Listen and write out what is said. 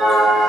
Bye.